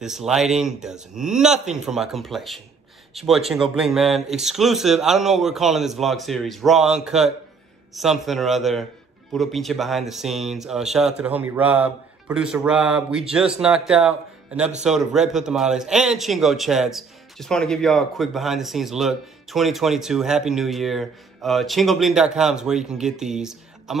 This lighting does nothing for my complexion. It's your boy Chingo Bling, man. Exclusive. I don't know what we're calling this vlog series. Raw, uncut, something or other. Puro pinche behind the scenes. Uh, shout out to the homie Rob, producer Rob. We just knocked out an episode of Red Pill Tamales and Chingo Chats. Just want to give y'all a quick behind the scenes look. 2022, Happy New Year. Uh, ChingoBling.com is where you can get these. I'm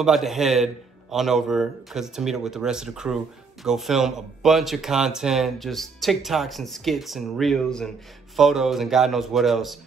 about to head on over because to meet up with the rest of the crew go film a bunch of content, just TikToks and skits and reels and photos and God knows what else.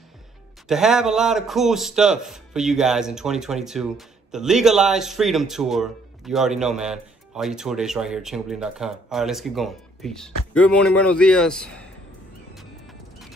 To have a lot of cool stuff for you guys in 2022. The Legalized Freedom Tour. You already know, man. All your tour dates right here at chingoBling.com. All right, let's get going. Peace. Good morning, buenos dias.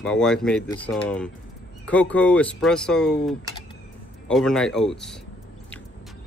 My wife made this um cocoa espresso overnight oats.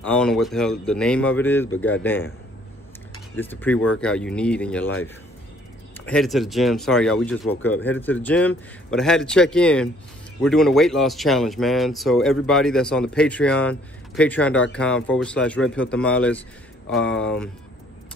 I don't know what the hell the name of it is, but goddamn. This the pre-workout you need in your life. Headed to the gym. Sorry, y'all. We just woke up. Headed to the gym, but I had to check in. We're doing a weight loss challenge, man. So everybody that's on the Patreon, patreon.com forward slash red pill tamales. Um,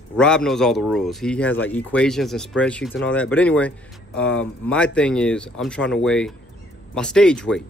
Rob knows all the rules. He has like equations and spreadsheets and all that. But anyway, um, my thing is I'm trying to weigh my stage weight.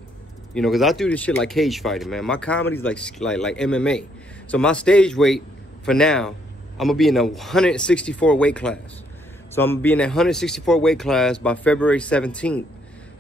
You know, because I do this shit like cage fighting, man. My comedy's like like like MMA. So my stage weight for now I'm gonna be in a 164 weight class. So I'm gonna be in a 164 weight class by February 17th.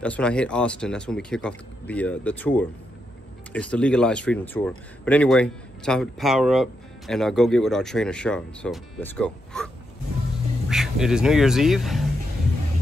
That's when I hit Austin. That's when we kick off the uh, the tour. It's the Legalized Freedom Tour. But anyway, time to power up and uh, go get with our trainer Sean. So let's go. It is New Year's Eve.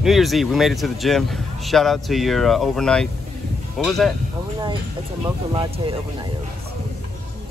New Year's Eve, we made it to the gym. Shout out to your uh, overnight. What was that? Overnight, it's a mocha latte overnight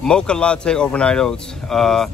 mocha latte overnight oats. Uh,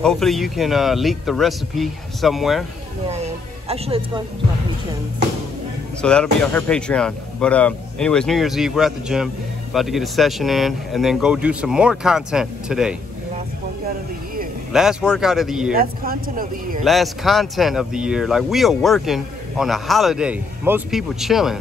hopefully you can uh, leak the recipe somewhere. Yeah. Actually, it's going to my Patreon. So that'll be on her Patreon. But um, anyways, New Year's Eve, we're at the gym, about to get a session in, and then go do some more content today. Last workout of the year. Last workout of the year. Last content of the year. Last content of the year. Like we are working on a holiday. Most people chilling.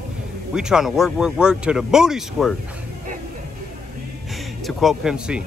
We trying to work, work, work to the booty squirt to quote Pimp C.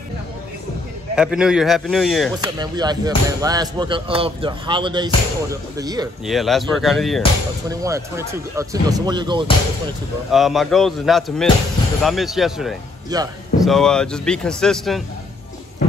Happy New Year, Happy New Year. What's up, man? We out here, man. Last workout of the holidays or the, the year. Yeah, last year, workout man. of the year. Uh, 21, 22. Uh, Chingo, so what are your goals for 22, bro? Uh, my goals is not to miss, because I missed yesterday. Yeah. So uh, just be consistent.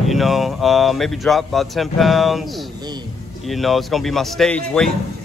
You know, uh, maybe drop about 10 pounds. Ooh, you know, it's going to be my stage weight. He's doing a weight loss challenge.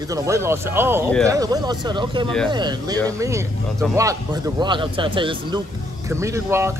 He's doing a weight loss challenge. Oh, okay. Yeah. Weight loss challenge. Okay, my yeah. man. Lean yeah. and mean. The Rock, but The Rock, I'm trying to tell you, this is new comedic rock,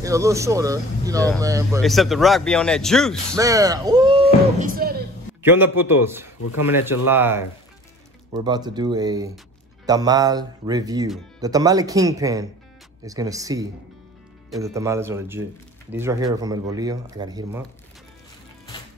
you know, a little shorter, you know, yeah. man. But except the rock be on that juice. Man, ooh, he said it. ¿Qué onda, putos? We're coming at you live. We're about to do a tamal review. The tamale kingpin is gonna see if the tamales are legit. These right here are from El Bolillo. I gotta heat them up.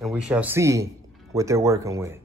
And we shall see what they're working with.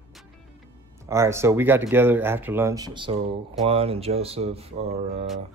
All right, so we got together after lunch. So Juan and Joseph are uh,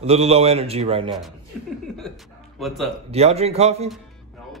a little low energy right now. What's up? Do y'all drink coffee? No.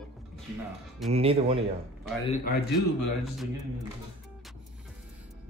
No. Neither one of y'all. I, I do, but I just didn't get think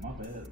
my bad.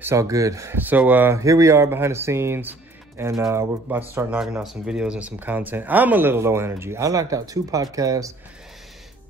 It's all good. So uh, here we are behind the scenes, and uh, we're about to start knocking out some videos and some content. I'm a little low energy. I knocked out two podcasts,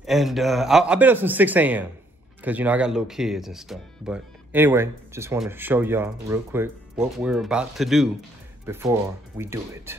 and uh, I, I've been up since 6 a.m. because, you know, I got little kids and stuff. But anyway, just want to show y'all real quick what we're about to do before we do it.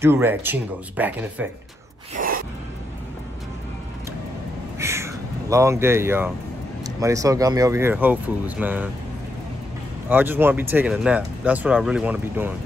Do-rag chingos back in effect. Long day, y'all. Marisol got me over here at Whole Foods, man. I just want to be taking a nap. That's what I really want to be doing.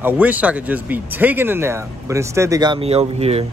I wish I could just be taking a nap, but instead they got me over here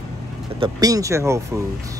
at the pinche Whole Foods.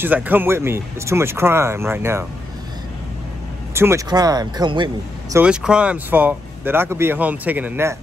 She's like, come with me. It's too much crime right now. Too much crime, come with me. So it's crime's fault that I could be at home taking a nap.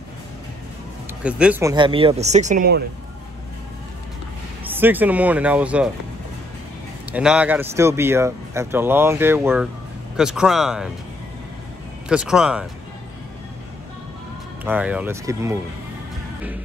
Because this one had me up at 6 in the morning. 6 in the morning, I was up. And now I got to still be up after a long day of work. Because crime. Because crime. All right, y'all, let's keep it moving.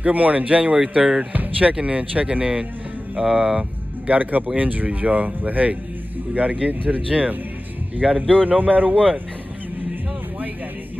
Good morning, January 3rd. Checking in, checking in. Uh, got a couple injuries, y'all. But hey, we got to get into the gym. You got to do it no matter what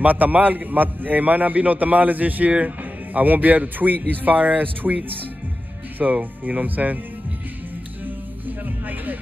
my tamal, my, it might not be no tamales this year. I won't be able to tweet these fire ass tweets. So, you know what I'm saying? Tell them how you.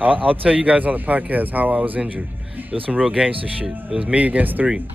I'll, I'll, tell you guys on the podcast how I was injured. It was some real gangster shit. It was me against three.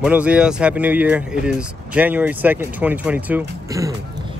Buenos dias, Happy New Year. It is January 2nd, 2022.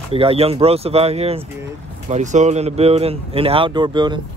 we got young Broseph out here. Marisol in the building, in the outdoor building.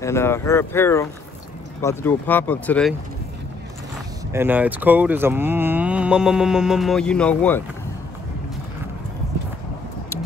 And uh, her apparel, about to do a pop-up today. And uh, its cold is a you know what.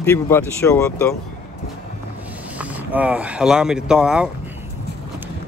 People about to show up though. Uh, allow me to thaw out.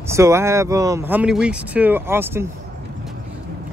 So I have, um, how many weeks to Austin?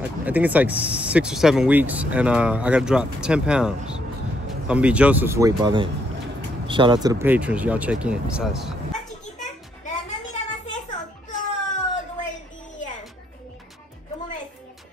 I, I think it's like six or seven weeks and uh, I gotta drop 10 pounds. I'm gonna be Joseph's weight by then. Shout out to the patrons, y'all check in. Sas.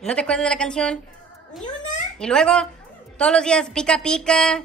¿No te acuerdas de la canción? Ni una. Y luego, todos los días pica pica.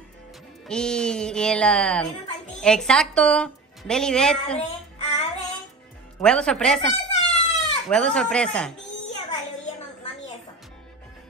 Y, y el... Uh, exacto. Belly Bet. Huevo sorpresa. Huevo sorpresa.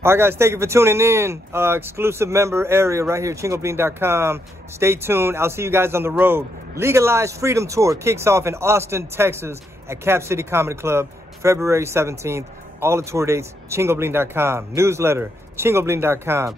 All right, guys, thank you for tuning in. Uh, exclusive member area right here, chingobling.com. Stay tuned. I'll see you guys on the road. Legalized Freedom Tour kicks off in Austin, Texas at Cap City Comedy Club, February 17th. All the tour dates, chingobling.com. Newsletter, chingobling.com.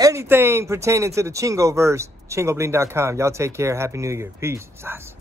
Anything pertaining to the Chingoverse, chingobling.com. Y'all take care. Happy New Year. Peace. Sass.